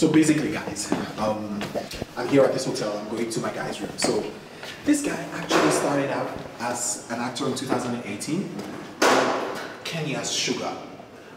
So basically, guys, um, I'm here at this hotel. I'm going to my guy's room. So this guy actually started out as an actor in 2018, Kenya's Shuga.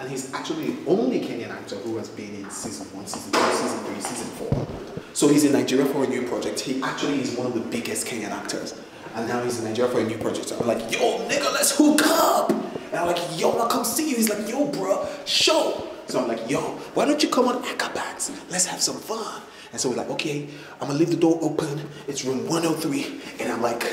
And he's actually the only Kenyan actor who has been in season one, season two, season three, season four. So he's in Nigeria for a new project. He actually is one of the biggest Kenyan actors. And now he's in Nigeria for a new project. So I'm like, yo, nigga, let's hook up. And I'm like, yo, I'll come see you. He's like, yo, bro, show. So I'm like, yo, why don't you come on Akah Bants? Let's have some fun. And so we're like, okay, I'm gonna leave the door open. It's room 103. And I'm like,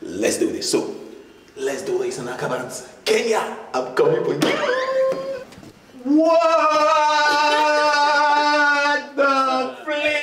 let's do this. So let's do this in Akah Bants. Kenya, I'm coming for you. What the flip?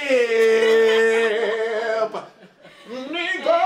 Nigga!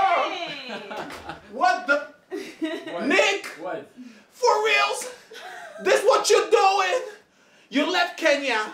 What the? Nick! What? For reals? This what you're doing? You left Kenya,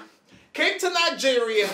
came to Nigeria,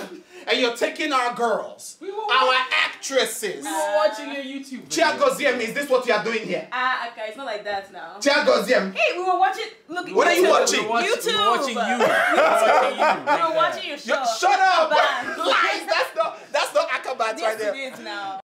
and you're taking our girls, We were our actresses. We were watching your YouTube video. Chiagoziem, is this what you are doing here? Ah, okay, it's not like that now. Chiagoziem, Hey, we were watching. Look, What are you watching? We were watching, YouTube. We were watching you. We were watching you. We were watching your show. Yo, shut up! Lies, that's not, that's not Akah Bants right Yes, there. it is now.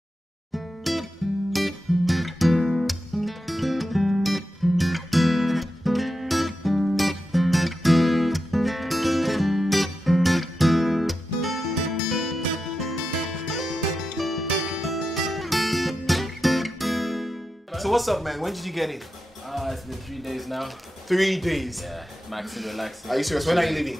So what's up, man? When did you get in? Uh, it's been three days now. Three days. Yeah, maxing, relaxing. Are you serious? When are you leaving?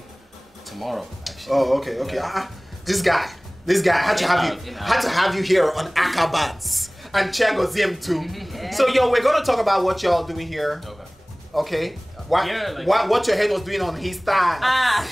Tomorrow, actually. Oh, okay, okay. Yeah. Ah, this guy, this guy had to have out, you, had to have you here on Akah Bants and Chiagoziem too. So yo, we're gonna talk about what y'all doing here, Okay. okay? What, Yeah, like- what, what your head was doing on his thigh. Ah.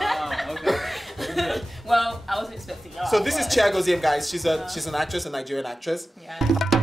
Ah, okay. well, I wasn't expecting y'all. So this is but- Chiagoziem, guys. She's a she's an actress, a Nigerian actress, Yeah.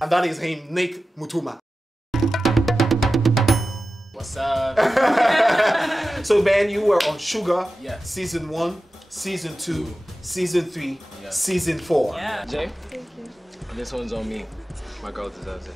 And that is him, Nick Mutuma. What's up? So Ben, you were on Shuga, Yeah. season one, season two, Two. season three, Yeah. season four. Yeah. Jay? Thank you. This one's on me. My girl deserves it.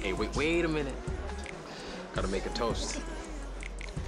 Hey, wait, wait a minute. Gotta make a toast.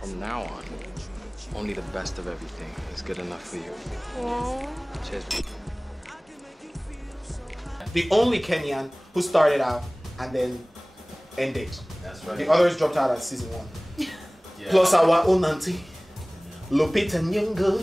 From now on, only the best of everything is good enough for you. Cheers. The only Kenyan who started out and then ended. That's right. The others dropped out at season one. Yeah. Plus our own auntie, Lupita Nyong'o.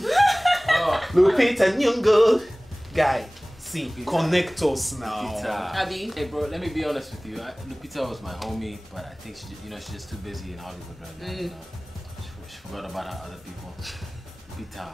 Oh, Lupita Nyong'o. Guy, see, connect us now. Lupita. Abby. Hey, bro, let me be honest with you. I, Lupita was my homie, but I think she, you know, she's just too busy in Hollywood right now. Mm. You know? she, she forgot about our other people. Lupita.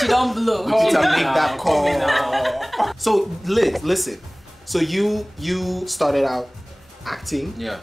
She don't blow. Call me make that call. So, Liz, listen. So you you started out acting. Yeah.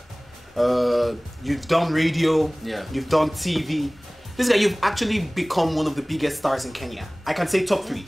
Uh, you've done radio. Yeah. You've done TV. This guy, you've actually become one of the biggest stars in Kenya. I can say top three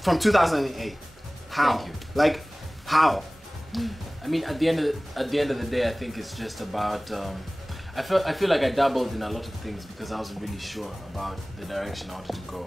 from 2008. How? Thank you. Like, how? I mean, at the end of the, at the end of the day, I think it's just about. Um, I feel I feel like I dabbled in a lot of things because I wasn't really sure about the direction I wanted to go.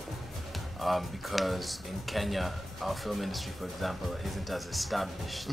Um, because in Kenya, our film industry, for example, isn't as established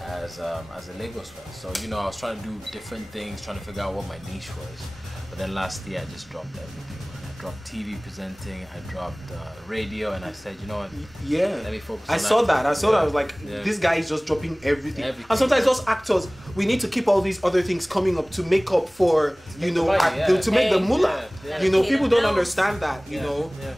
as um, as in Lagos was. So you know, I was trying to do different things, trying to figure out what my niche was. But then last year, I just dropped everything. I dropped TV presenting, I dropped uh, radio, and I said, you know what? Yeah. Let me focus I on saw that. I saw that. I was like, Yeah. this guy is just dropping everything. Everything, And sometimes yeah. us actors, we need to keep all these other things coming up to make up for, you know, the money, act- yeah. to make the Hey, mullah. yeah, yeah. You know, people don't understand that. You Yeah, know. yeah.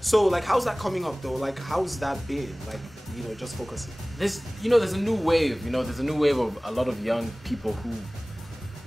So like, how's that coming up though? Like, how's that been? Like, you know, just focusing. there's you know there's a new wave you know there's a new wave of a lot of young people who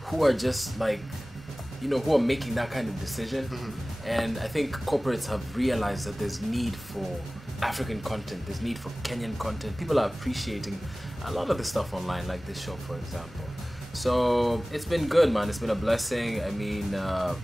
who are just like you know who are making that kind of decision. And i think corporates have realized that there's need for african content there's need for kenyan content. People are appreciating a lot of the stuff online like this show for example. So it's been good man. It's been a blessing. I mean uh,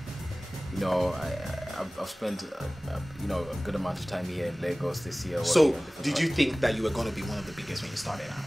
you know I, I've spent uh, uh, you know a good amount of time here in lagos this year So, did you think that you were gonna be one of the biggest when you started out?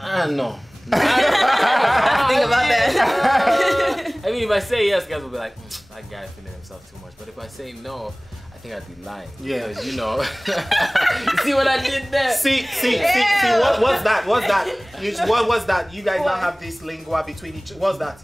I don't know. Think about that. I mean, if I say yes, guys will be like, "Mm, that guy feeling himself too much. But if I say no, I think I'd be lying. Yeah. Because, you know, see what I did there? See, see, see, see. What, what's that? What's that? You, what was that? You guys now What? have this lingua between each. What's that?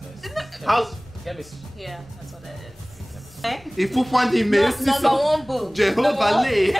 How? Chemistry. yeah, that's what that is. Eh? Ìfúnpá ni No- mèsì number sọ. one boo. Jehovah Number lay.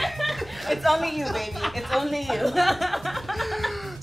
It's only you, baby. It's only you.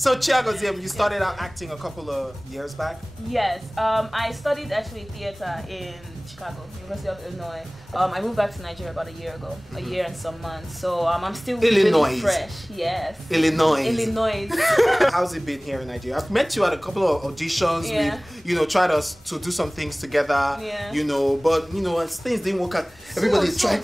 So Chiagozie, you started out acting a couple of years back. yes. Um, I studied actually theater in Chicago, University of Illinois. Um, I moved back to Nigeria about a year ago, a year and some months. So um, I'm still Illinois. really fresh. Yes. Illinois. Illinois. How's it been here in Nigeria? I've met you at a couple of auditions. Yeah. We've, you know, tried us to do some things together. Yeah. You know, but you know, as things didn't work out. Everybody's soon, trying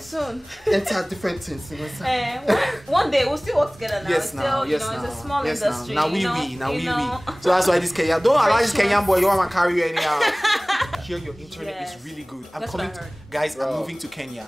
soon. to enter different things. You know, so- Eh, one, one day we'll still work together now. Yes, it's now, still, yes, you know, now, it's a small yes, industry. now. Now you we know, we, now we know. we. So that's why this Kenyan. Don't allow this Christmas. Kenyan boy. You want to carry you anyhow. Here, your internet Yes. is really good. I'm That's what I coming, to, heard. guys. I'm moving to Kenya.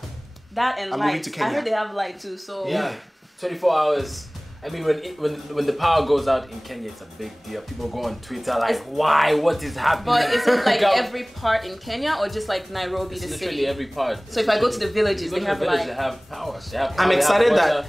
That and I'm moving light. to I heard they have light too. So Yeah, 24 hours. I mean, when it, when when the power goes out in Kenya, it's a big deal. People go on Twitter like, It's- "Why? What is happening?" But is it like every part in Kenya or just like Nairobi, It's the literally city? every part. So if I go to the villages, they to have the village, like- they have powers. They have I'm power, they have excited that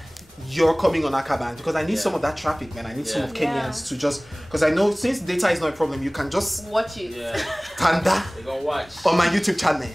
you're coming on Akaban because I need Yeah. some of that traffic, man. I need some of Kenyans Yeah. to just because I know since data is not a problem, you can just Watch it. Yeah, tanda they gonna watch. on my YouTube channel.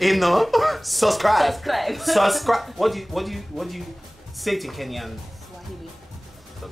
You know, subscribe. Subscribe. subscribe. What do you what do you what do you say it in Kenyan?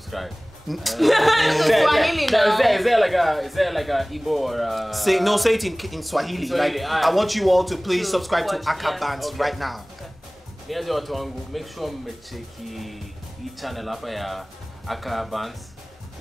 Swahili. Subscribe. Swahili Is now. there, is there like a is there like a Igbo or a, Say no, say it in, in Swahili. Swahili, Like alright. I want you all to please To subscribe to watch, Akah Bants yeah. Okay. right now. niaje watu wangu make sure mmecheki hii channel hapa ya aka bands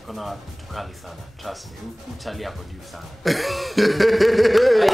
iko na vitu kali sana trust me Hu- hu chali hapo juu sana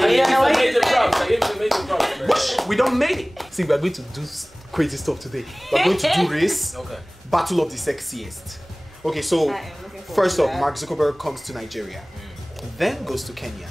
Yeah, what I you gave you say? props, I gave you major props, man. We don't make it. See, we are going to do crazy stuff today. We're going to do race, okay battle of the sexiest. Okay, so I am looking forward first to off. Mark Zuckerberg comes to Nigeria, then goes to Kenya,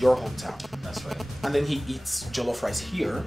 your hometown, that's right and then he eats jollof rice here,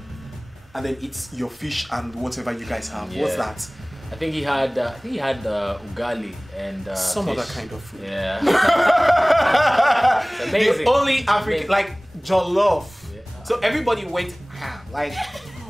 and then eats your fish and whatever you guys have. What's that? I think he had uh, I think he had uh, ugali and uh, Some fish. other kind of food. yeah It's amazing The only African, like jollof. Yeah. So everybody went ham, like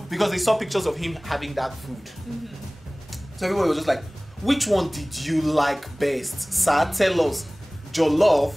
because they saw pictures of him having that food. So everybody was just like, which one did you like best? Sir, tell us, jollof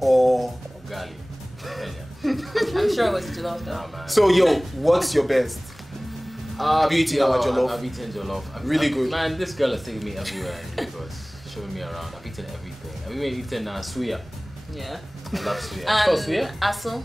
or. ugali I'm sure it was jollof though. Nah. So yo, what's your best? Uh, Have you eaten our jollof? I've eaten jollof. I've, Really I've- good. Man, this girl has taken me everywhere in Lagos, showing me around. I've eaten everything. I've even eaten uh, suya. Yeah. I love suya. It's called And suya? asu.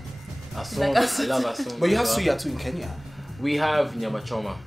Asum. like asu. I love asum. But you have suya too in Kenya. We have nyama choma.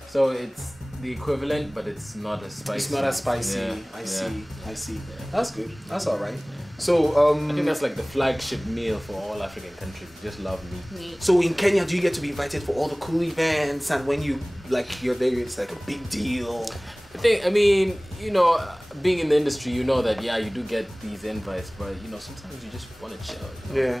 So it's the equivalent, but it's not as spicy. It's not as spicy. Yeah, I yeah. see. I see. That's good. That's all right. So um. I think that's like the flagship meal for all African countries. We just love meat. Meat. So in Kenya, do you get to be invited for all the cool events? And when you like you're there, it's like a big deal. I think, I mean, you know, being in the industry, you know that, yeah, you do get these invites, but, you know, sometimes you just want to chill. you know? Yeah.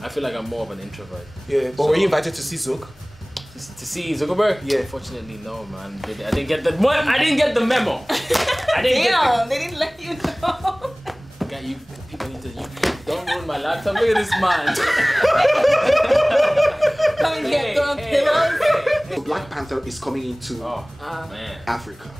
I feel like I'm more of an introvert. Yeah. But So- were you invited to see Zook? To, to see Zuckerberg? Yeah. Unfortunately, no, man. Did- I didn't get the what? I didn't get the memo. I didn't Damn, they didn't let you know. get the. Got you. People need to. You, don't ruin my laptop. Look at this man. Come and get Hey, those hey, Black Panther is coming into Oh ah. man. Africa.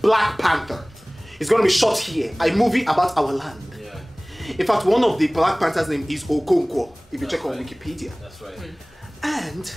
Black Panther is gonna be shot here. A movie about our land. Yeah. In fact, one of the Black Panthers' name is Okonkwo. If you That's check on. Wikipedia. That's right. Hmm. And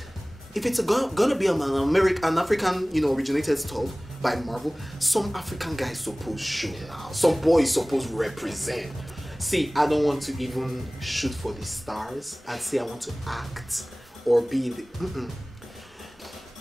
if it's a, go- gonna be an American, an African, you know, originated stuff by Marvel, some African guys supposed show now. Some boys supposed represent. See, I don't want to even shoot for the stars and say I want to act or be in the. Mm-mm.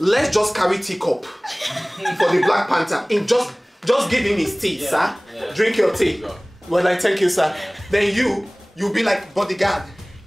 Let's just carry teacup for the Black Panther. In just, just give him his tea, Yeah, sir. yeah. Drink your tea. Well, I thank you, sir. Then you, you'll be like bodyguard.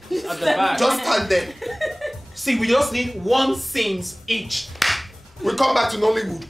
At the back. Just stand there. See, we just need one scenes each. We come back to Nollywood.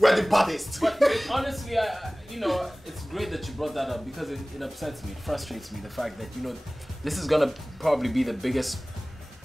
We're the baddest. But honestly, I, I- you know, it's great that you brought that up because it, it upsets me, it frustrates me the fact that you know, this is gonna probably be the biggest,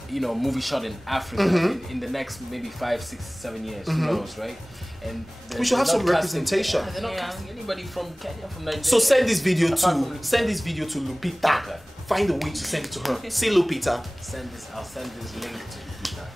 you know, movie shot in Africa Mm-hmm. in, in the next maybe five, six, seven years. Who knows, right? And they're- We should have some not casting- representation. They're not Yeah. casting anybody from Kenya, from Nigeria. So send this video to from- send this video to Lupita. Okay. Find a way to send it to her. See Lupita. send this. I'll send this link to Peter.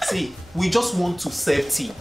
See, we just want to serve tea.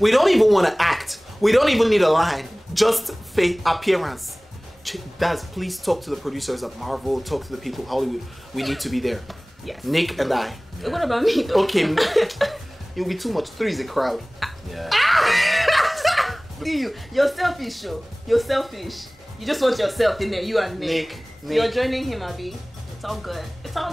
We don't even want to act. We don't even need a line. Just fake appearance. Ch- Daz, please talk to the producers at Marvel. Talk to the people Hollywood. We need to be there. Yes. Nick and I. What about me though? Okay. It'll be too much. Three is a crowd. Yeah. Ah! you. You're selfish, show. You're selfish. You just want yourself in there, you and Nick. Nick. You're Nick. joining him, Abby. It's all good. It's all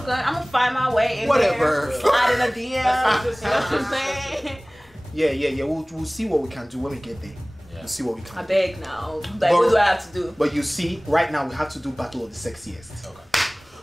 good. I'm gonna find my way in Whatever. there. Slide in a DM. you know what I'm saying? Yeah, yeah, yeah. We'll, we'll see what we can do when we get there. Yeah. We'll see what we I can do. I beg now. Like, But- what do I have to do? But you see, right now we have to do Battle of the Sexiest. Okay.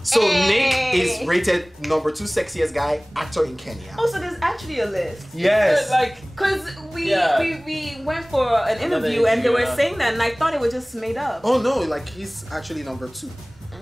So Hey. Nick is rated number two sexiest guy actor in Kenya. Oh, so there's actually a list. Yes. Like, Cause we Yeah. we, we went for an Another interview and they were yeah. saying that and I thought it was just made up. Oh no, like he's actually number two.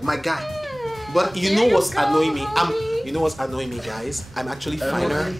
My guy. Mm. But you There know you what's go, annoying me? I'm you know what's annoying me guys? I'm actually finer.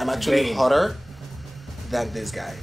I'm actually Clean. hotter than this guy.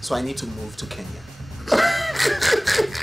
So I need to move to Kenya.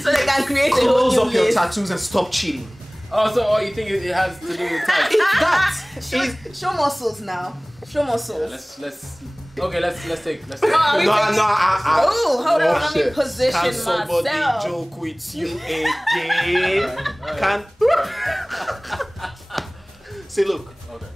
So they can create a whole Close new up your tattoos and stop cheating. Oh, so all you think it, it has to do with type? It's that. Show, show muscles now. Show muscles. let's let's. Okay, let's let's take let's take. No, no, no, I, I, Oh, hold oh, on. Let me shit. position Can somebody myself. joke with you again? Can say, look, Okay.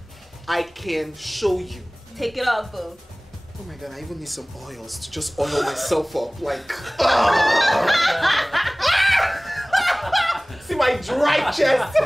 I can show you. Take it off, boo. Oh my god, I even need some oils to just oil myself up. Like, ah! See my dry chest.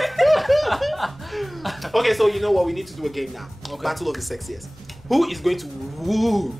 okay, so you know what? We need to do a game now. Okay. Battle of the sexiest. Who is going to woo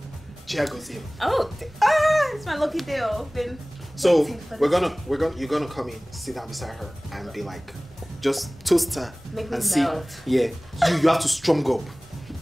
Chiagozie? Oh, ah, it's my lucky day. I've been So we're gonna we're gonna you're gonna come in, sit down beside her, and be like, just toast her Make me and see. melt. Yeah, you you have to strong up,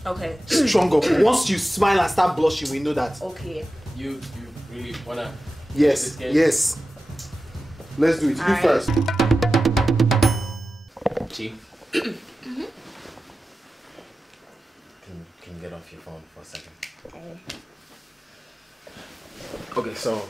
Okay. strong up. Once you smile and start blushing, we know that. Okay. You you really wanna? Yes, this game? yes. Let's do it. You Alright. first. Chief. Mm-hmm. Can can you get off your phone for a second? Okay. Okay, so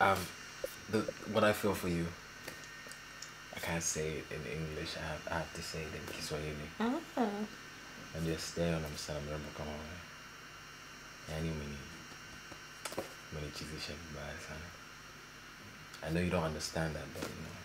um, the what I feel for you, I can't say it in English. I have, I have to say it in Kiswahili. Ah. And just stay on msana mrembo kama wewe. Yani umeni umenichizisha vibaya sana. I know you don't understand that, but you know.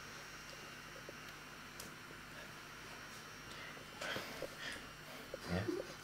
Yeah.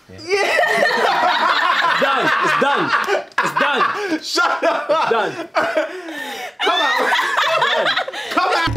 Yeah. It's done. It's done. It's done. Shut up! Done. Come out! Done. Come out!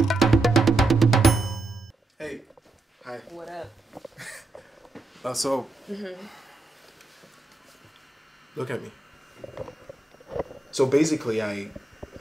Hey, hi. What up? Uh, so, look at me. So basically, I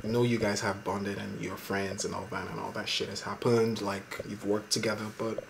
know you guys have bonded and you're friends and all that, and all that shit has happened. Like you've worked together, but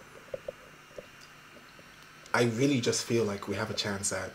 I really just feel like we have a chance at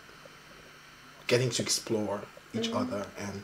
getting to explore each other and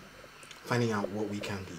finding out what we can be.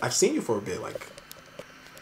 I've seen you for a bit. Like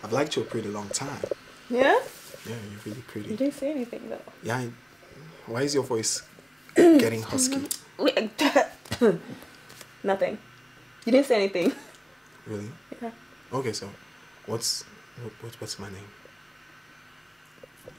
I've liked you a pretty long time. Yeah? Yeah, you're really pretty. You didn't say anything though. Yeah. I, why is your voice getting husky? Nothing. You didn't say anything. Really? Yeah. Okay, so what's what, what, what's my name?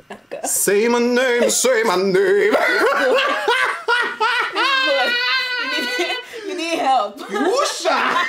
Okay. Say my name, say my name. you, need, you need. Whoosha!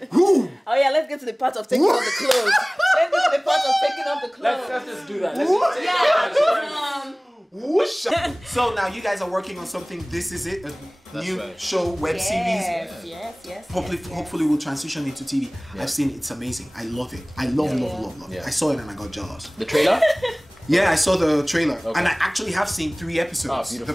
Who? Oh yeah, let's get to the part of taking off the clothes. Let's get to the part of taking off the Let's, clothes. let's just do that. Let's What? just yeah. Um, Whoosha! so now you guys are working on something. This is it, a That's new right. show, web series. yes, yes, yes. Hopefully, yes, yes. hopefully we'll transition into TV. Yeah. I've seen it. It's amazing. I love it. I love, Yeah. love, love, love it. Yeah. I saw it and I got jealous. The trailer? Yeah, I saw the trailer, Okay. and I actually have seen three episodes. Ah, the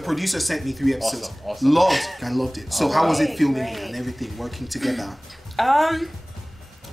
producer sent me three episodes. Awesome, awesome. Loved, I loved it. So how was it filming great. and everything, working together? Um,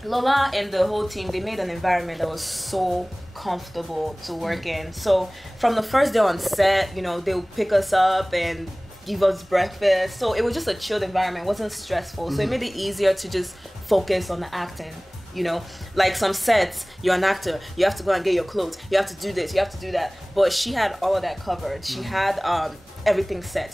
Lola and the whole team, they made an environment that was so comfortable to work in. So from the first day on set, you know, they would pick us up and give us breakfast. So it was just a chilled environment. It wasn't stressful. So it made it easier to just focus on the acting. You know, like some sets, you're an actor, you have to go and get your clothes, you have to do this, you have to do that. But she had all of that covered. She had um everything set.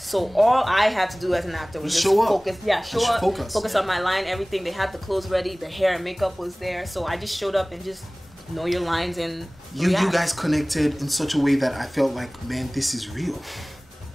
So all I had to do as an actor was Just just show up. focus. Yeah, show up, focus. focus on my line, everything. They had the clothes ready, the hair and makeup was there. So I just showed up and just know your lines and You react. you guys connected in such a way that I felt like, man, this is real.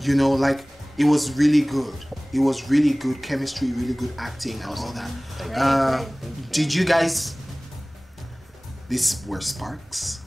You know, like it was really good. It was really good chemistry, really good acting and all that. Uh, did you guys these were sparks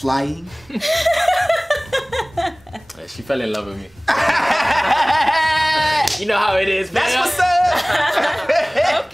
flying. She fell in love with me. you know how it is, man. That's what's up.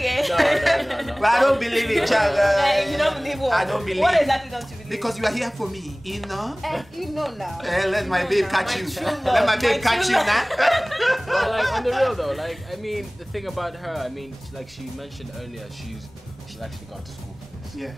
Okay. No, no, no, no. But I don't believe it, Chaga. Hey, you don't believe what? I don't believe. What exactly don't you believe? Because you are here for me, you know. Eh, you know now. Eh, let my babe catch My you. true Let my babe my catch you now. But like on the real though, like I mean, the thing about her, I mean, like she mentioned earlier, she's she's actually gone to school for this. yeah.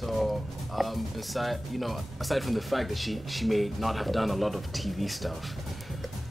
So, um, beside you know, aside from the fact that she she may not have done a lot of TV stuff,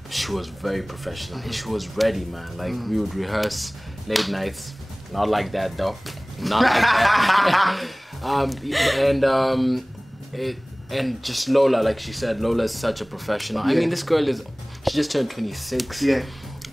she was very professional. and She was ready, man. Like we would rehearse late nights, not like that though, not like that. um, and um, it and just Lola, like she said, Lola is such a professional. I mean, this girl is she just turned 26. Yeah.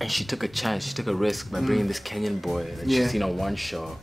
And she took a chance. She took a risk by bringing this Kenyan boy that Yeah. she's seen on one show,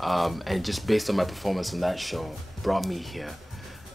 um, and just based on my performance on that show, brought me here.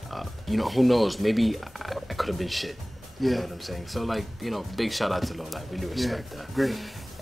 Uh, you know, who knows? Maybe I, I could have been shit. You Yeah. know what I'm saying? So like, you know, big shout out to Lola. I really respect Yeah, that. great.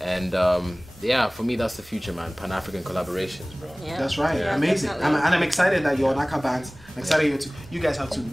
And um, yeah, for me, that's the future, man. Pan African collaborations, bro. Yeah. That's right. Yeah, Amazing. I'm, and I'm excited that you're on Akah Bants. I'm excited you to. You guys have to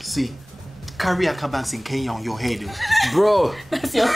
see. Carry Akah Bants in Kenya on your head. Bro, That's your.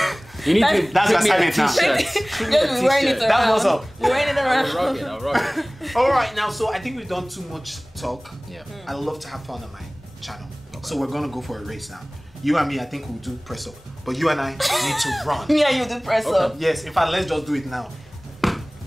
you need That's- to That's print your me a assignment now. t-shirt. Print me a Just be wearing it around. That's what's up. Wearing it I'll around. rock it. I'll rock it. All right, now, so I think we've done too much talk. Yeah. I love to have fun on my channel. So we're gonna go for a race now. You and me, I think we'll do press up. But you and I need to run. Me and you do press up. Yes, in fact, let's just do it now.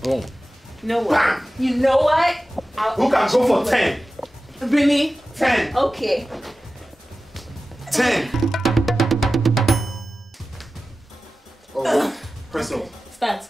Boom. You know what? You know what? I'll- Who can go for 10? Really? 10. Okay. 10. Oh, press up. Start.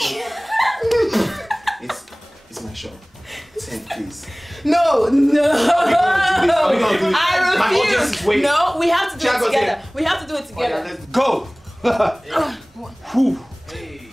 Oh. It's, it's my show. 10, please. No, no. Are we gonna do this? I My audience is refuse. No, we have to do Thiago's it together. here. We have to do it Oh, yeah, together. let's go. Whew. Hey.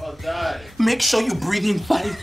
Oh, God. Make sure you breathe in five.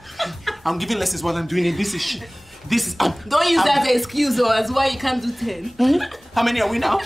I'm giving lessons while I'm doing it. This is shit. This is. Um, Don't use um, that as an excuse or as why you can't do 10. How many are we now?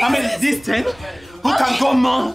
How many? Is this 10? Who can go more?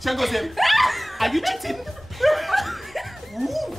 Chango said, Are you cheating? Woo.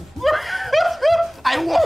I won.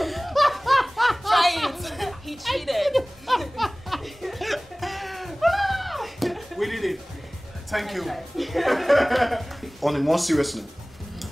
Try it. He cheated. We did it. Thank you. On a more serious note,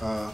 uh,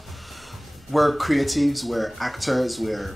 we're creatives, we're actors, we're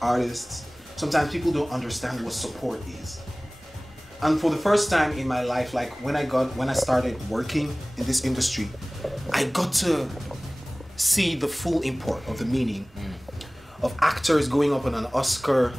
artists. Sometimes people don't understand what support is. And for the first time in my life, like when I got when I started working in this industry, I got to see the full import of the meaning mm. of actors going up on an Oscar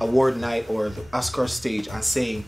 award night or the Oscar stage and saying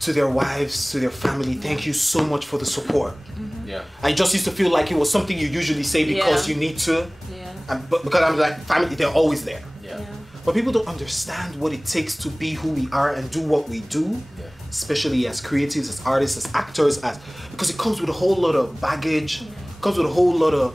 to their wives, to their family, thank you so much for the support. Mm-hmm. Yeah. I just used to feel like it was something you usually say because Yeah. you need to. Yeah. And, but because I'm like family, they're always there. Yeah. But people don't understand what it takes to be who we are and do what we do, Yeah. Especially as creatives, as artists, as actors, as because it comes with a whole lot of baggage, comes with a whole lot of.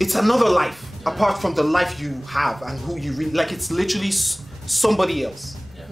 It's another life apart from the life you have and who you really like. It's literally s- somebody else, Yeah.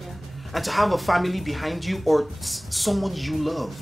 and to have a family behind you or s- someone you love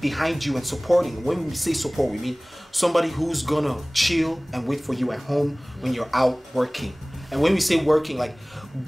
behind you and supporting. When we say support, we mean somebody who's gonna chill and wait for you at home when you're out working. And when we say working, like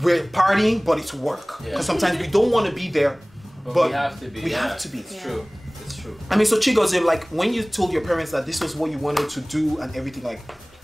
we're partying, but it's work. Because Yeah. sometimes we don't want to be there, but, But, we have to be. We yeah. have to be. It's true. It's true. I mean, so Chiagoziem, like when you told your parents that this was what you wanted to do and everything, like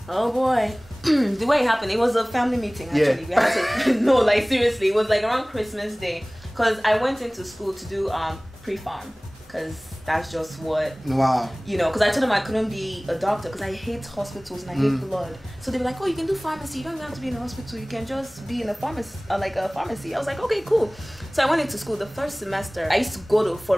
Oh boy. the way it happened, it was a family meeting Yeah. actually. We had to no, like seriously, it was like around Christmas Day. Cause I went into school to do um pre-pharm. Cause that's just what wow, you know, because I told them I couldn't be a doctor because I hate hospitals and I hate blood. So they were like, "Oh, you can do pharmacy. You don't even have to be in a hospital. You can just be in a pharmacy, uh, like a pharmacy." I was like, "Okay, cool." So I went into school. The first semester, I used to go to for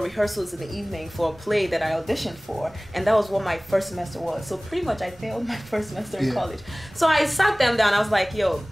rehearsals in the evening for a play that I auditioned for, and that was what my first semester was. So pretty much, I failed my first semester in college. So I sat them down. I was like, "Yo,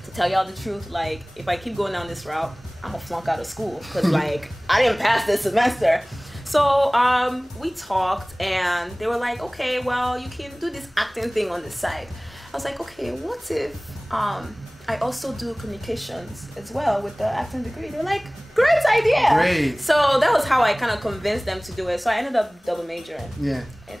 to tell y'all the truth, like if I keep going down this route, I'm gonna flunk out of school because like I didn't pass this semester. So um, we talked and they were like, okay, well you can do this acting thing on the side. I was like, okay, what if um, I also do communications as well with the acting degree. They're like, great idea. Great. So that was how I kind of convinced them to do it. So I ended up double majoring Yeah. and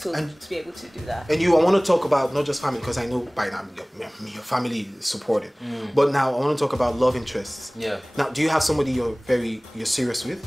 to, And- to be able to do that. And you, I want to talk about not just family because I know by now your, your family is supported, but now I want to talk about love interests. Yeah. Now, do you have somebody you're very you're serious with?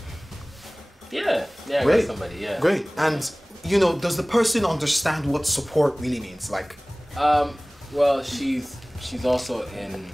Yeah. Yeah. Great. somebody. Yeah. Great. And you know, does the person understand what support really means? Like, Um. Well, she's she's also in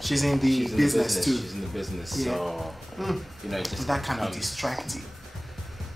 she's in the she's in business, business too. She's in the business, Yeah. so you know, just That can be distracting.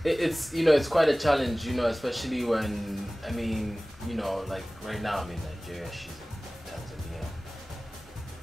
It, it's you know it's quite a challenge, you know, especially when I mean you know like right now I'm in Nigeria, she's in Tanzania,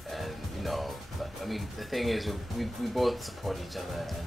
and you know like, I mean the thing is we, we, both support each other and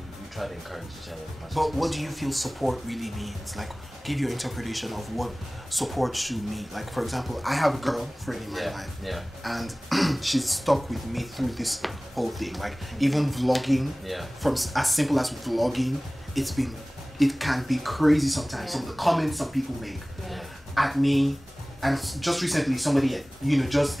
try to encourage each other. As But as what do you feel support really means? Like, give your interpretation of what support should mean. Like, for example, I have a girl friend in my Yeah, life, yeah. and she's stuck with me through this whole thing. Like, even vlogging, Yeah. from as simple as vlogging, it's been, it can be crazy sometimes. Some of the comments some people make Yeah. at me, and just recently somebody, you know, just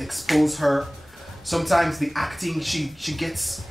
exposed her. Sometimes the acting, she she gets.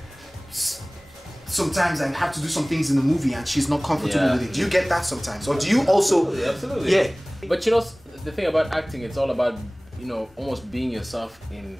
S- Sometimes I have to do some things in the movie and she's not comfortable Yeah. with it. Do you get that sometimes, or do you also? Absolutely, absolutely. Yeah. But you know, the thing about acting, it's all about you know almost being yourself in,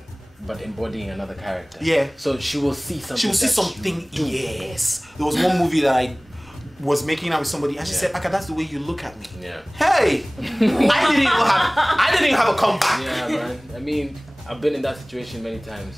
but embodying another character. Yeah. So she will see something. She will see something. Yes. There was one movie that I was making out with somebody, and she Yeah. said, "Aka, that's the way you look at me." Yeah. Hey, I didn't even have. I didn't even have a comeback. Yeah, man. I mean, I've been in that situation many times.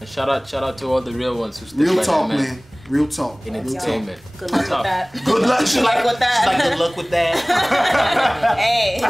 And shout out, shout out to all the real ones who stick Real talk, their man. Real talk. In Real talk. entertainment. Good luck with that. Good luck. She's like, With that. she's like, good luck with that. Hey.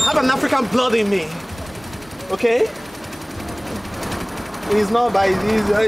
I have an African blood in me. Okay? He's not by this. Uh,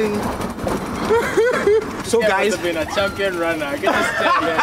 so, guys, been a champion runner. I can just tell, man.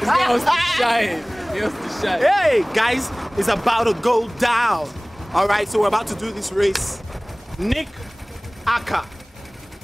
This guy was to shine. He was to shine. hey, guys, it's about to go down. All right, so we're about to do this race. Nick Aka.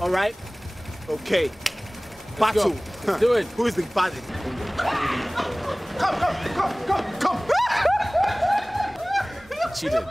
All right? Okay. Battle. go. Let's do it. Who is the baddest? Cheated.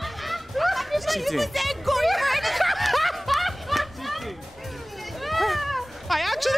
Cheating. Cheating. I actually,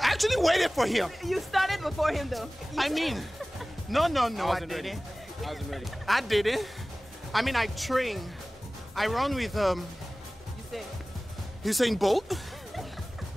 I actually waited for him. You started before him though. I mean, no, no, no, I, wasn't didn't. ready. I wasn't ready. I didn't. I mean, I train. I run with um, You say Usain Bolt.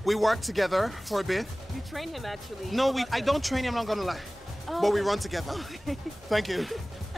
We work together for a bit. you train him actually. No, we. I don't train him. I'm not gonna lie. Oh, but we run together. Thank you.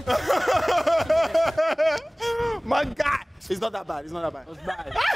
My God, it's not that bad. It's not that bad.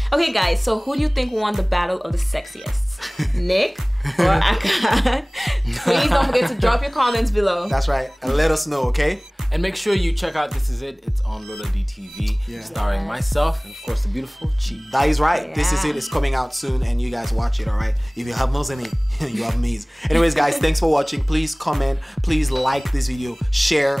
Okay, guys. So who do you think won the battle of the sexiest? Nick or Aka? Please don't forget to drop your comments below. That's right. And let us know, okay? And make sure you check out This Is It. It's on LowladeeTV, Yeah. starring myself and of course the beautiful Chi. That is right. This is it. It's coming out soon, and you guys watch it. All right. If you have not seen it, you have me. Anyways, guys, thanks for watching. Please comment. Please like this video, share,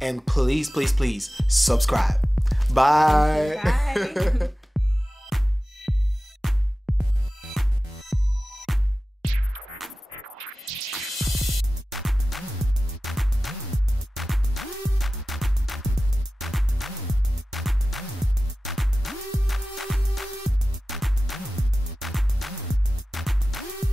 and please, please, please subscribe. Bye. Bye.